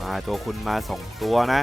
มาตัวคุณมา 2 ตัวนะ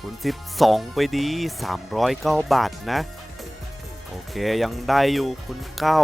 คุณ 12 ไปดี 309 บาทนะ โอเคยังได้อยู่คุณเก้า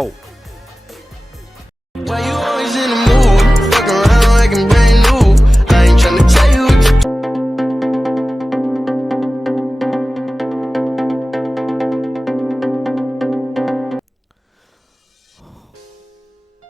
Why you always in the mood? Fuck around like I'm brand new. I ain't tryna tell you what you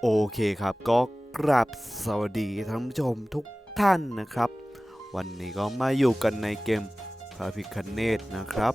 โอเคครับก็กราบสวัสดีท่านผู้ชมทุกท่านนะครับ วันนี้ก็มาอยู่กันในเกมพาพิคเนตนะครับ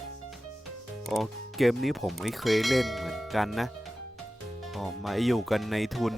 ก็เกมนี้ผมไม่เคยเล่นเหมือนกันนะก็มาอยู่กันในทุน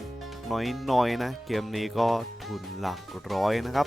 น้อยๆนะ เกมนี้ก็ทุนหลักร้อยนะครับ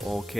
โอเค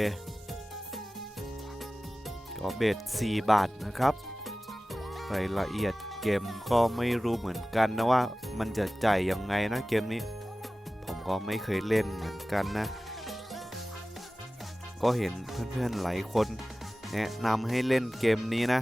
ก็เบ็ด4บาทนะครับรายละเอียดเกมก็ไม่รู้เหมือนกันนะว่ามันจะจ่ายยังไงนะเกมนี้ ผมก็ไม่เคยเล่นเหมือนกันนะ ก็เห็นเพื่อนๆหลายคนแนะนำให้เล่นเกมนี้นะ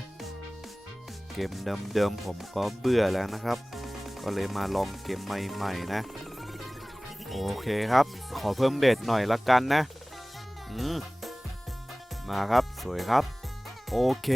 เกมเดิมๆผมก็เบื่อแล้วนะครับ ก็เลยมาลองเกมใหม่ๆนะ โอเคครับ ขอเพิ่มเบสหน่อยละกันนะอืมมาครับสวยครับ โอเค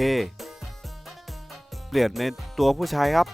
เปลี่ยนในตัวผู้ชายครับ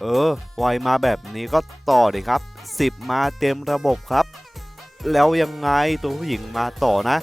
เออไวมาแบบนี้ก็ต่อดิครับ 10 มาเต็มระบบครับ แล้วยังไงตัวผู้หญิงมาต่อนะ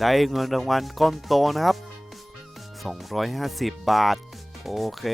ได้เงินรางวัลก้อนโตนะครับ 250 บาท โอเค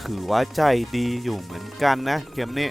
ถือว่าใจดีอยู่เหมือนกันนะเกมนี้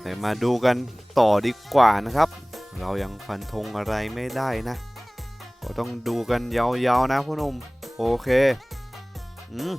ไหนมาดูกันต่อดีกว่านะครับ เรายังฟันธงอะไรไม่ได้นะ ก็ต้องดูกันยาวๆนะพ่อหนุ่มโอเคอืม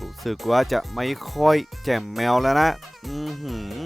รู้สึกว่าจะไม่ค่อยแจ่มแมวแล้วนะ อือหือ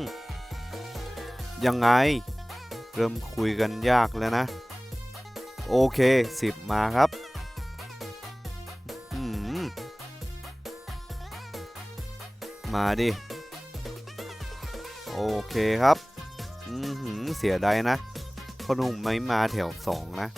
ยังไง เริ่มคุยกันยากแล้วนะ โอเคสิบมาครับอืมมาดิ โอเคครับ อือหือเสียดายนะพ่อหนุ่มไม่มาแถวสองนะ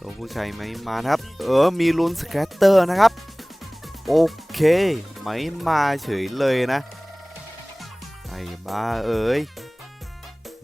ตัวผู้ชายไม่มาครับ เออ มีลุนสแคตเตอร์นะครับ โอเค ไม่มาเฉยเลยนะ ไอ้บ้าเอ้ย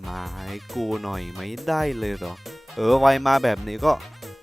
มาให้กูหน่อยไม่ได้เลยหรอ เออไวมาแบบนี้ก็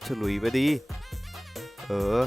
ฉลุยไปดี เออ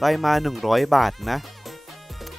ได้มา 100 บาทนะ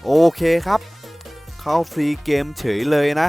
โอเคครับ เข้าฟรีเกมเฉยเลยนะ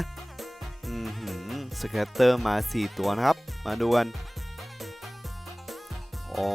อือหือสแคตเตอร์มา 4 ตัวนะครับ มาดูกัน อ๋อ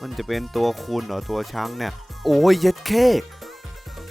มันจะเป็นตัวคูณหรอตัวช้างเนี่ย โอ้ยเย็ดเค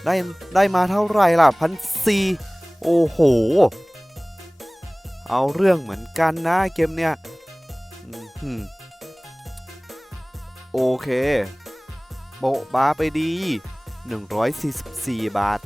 ได้ได้มาเท่าไหร่ล่ะพันซีโอ้โห เอาเรื่องเหมือนกันนะเกมเนี่ยอโอเคโบะบาไปดี 144 บาท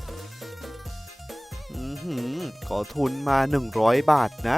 อือหือขอทุนมา 100 บาทนะ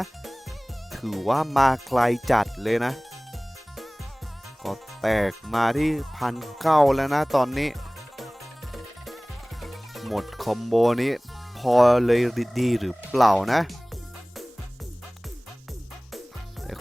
ถือว่ามาไกลจัดเลยนะ ก็แตกมาที่พันเก้าแล้วนะตอนนี้ หมดคอมโบนี้พอเลยดีหรือเปล่านะ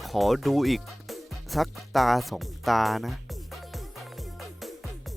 ขอดูอีกสักตาสองตานะ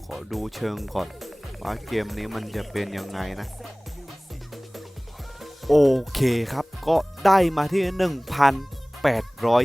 ขอดูเชิงก่อน ว่าเกมนี้มันจะเป็นยังไงนะ โอเคครับก็ได้มาที่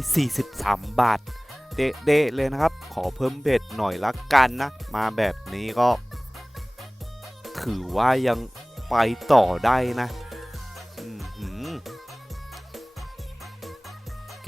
1,843 บาท เดะๆเลยนะครับ ขอเพิ่มเบ็ดหน่อยละกันนะ มาแบบนี้ก็ ถือว่ายังไปต่อได้นะ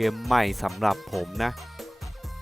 เกมใหม่สำหรับผมนะ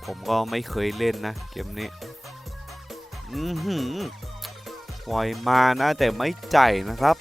ผมก็ไม่เคยเล่นนะ เกมนี้อือหือปล่อยมานะแต่ไม่ใจนะครับ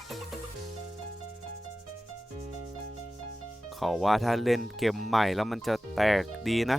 เขาว่าถ้าเล่นเกมใหม่แล้วมันจะแตกดีนะ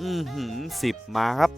อือหือสิบมาครับ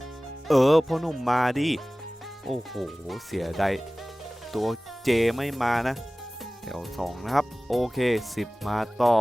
เออพ่อหนุ่มมาดิ โอ้โห เสียดายตัวเจไม่มานะแถวสองนะครับ โอเคสิบมาต่อ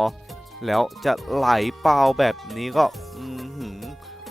แล้วจะไหลเปล่าแบบนี้ก็อือหือ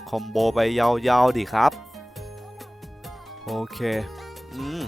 คอมโบไปยาวๆดิครับ โอเค อืม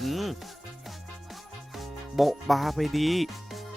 อืมโบะบาไปดี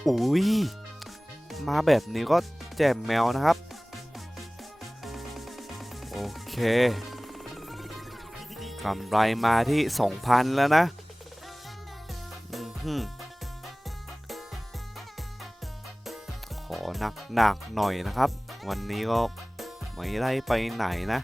อุ้ย มาแบบนี้ก็แจมแมวนะครับ โอเคกำไรมาที่ 2,000 แล้วนะ อือ หือขอหนักๆหน่อยนะครับ วันนี้ก็ไม่ได้ไปไหนนะ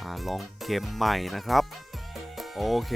อาลองเกมใหม่นะครับ โอเค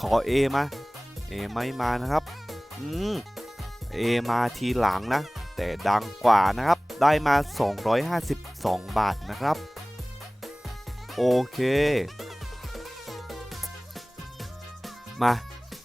ขอ A มา A ไม่มานะครับ อืม A มาทีหลังนะ แต่ดังกว่านะครับ ได้มา 252 บาทนะครับ โอเค มา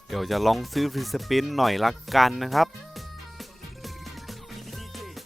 เดี๋ยวจะลองซื้อฟรีสปินหน่อยละกันนะครับ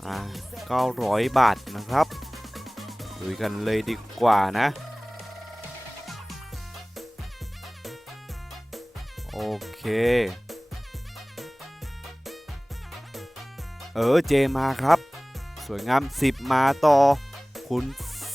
อ่า900 บาทนะครับลุยกันเลยดีกว่านะ โอเค เออเจมาครับ สวยงาม 10 มาต่อคุณ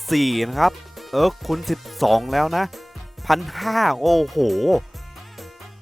4นะครับ เออคุณ12 แล้วนะพันห้าโอ้โห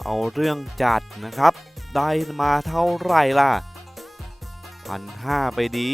เอาเรื่องจัดนะครับ ได้มาเท่าไหร่ล่ะ พันห้าไปดี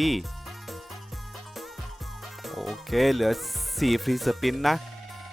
โอเคเหลือ 4 ฟรีสปินนะ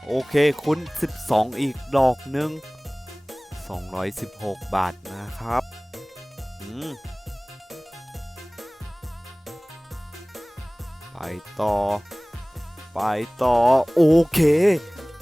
โอเคคุณ12 อีกดอกหนึ่ง216 บาทนะครับอืมไปต่อ ไปต่อ โอเค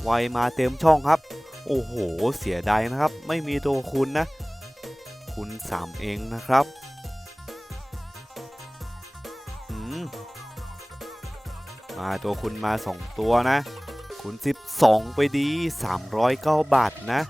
ไวมาเต็มช่องครับ โอ้โห เสียดายนะครับ ไม่มีตัวคุณนะ คุณ 3 เองนะครับ มาตัวคุณมา 2 ตัวนะ คุณ 12 ไปดี 309 บาทนะ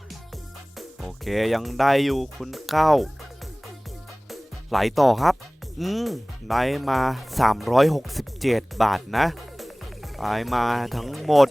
โอเคยังได้อยู่คุณ9ไหลต่อครับ อืมได้มา 367 บาทนะไดมาทั้งหมด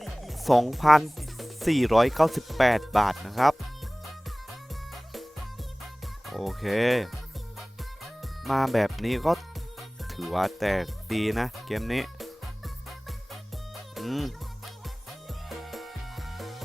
2,498 บาทนะครับ โอเค มาแบบนี้ก็ถือว่าแตกดีนะเกมนี้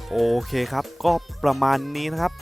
โอเคครับ ก็ประมาณนี้นะครับ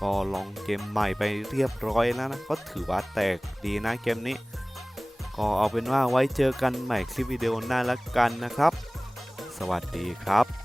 ก็ลองเกมใหม่ไปเรียบร้อยแล้วนะ ก็ถือว่าแตกดีนะเกมนี้ ก็เอาเป็นว่าไว้เจอกันใหม่คลิปวิดีโอหน้าละกันนะครับ สวัสดีครับ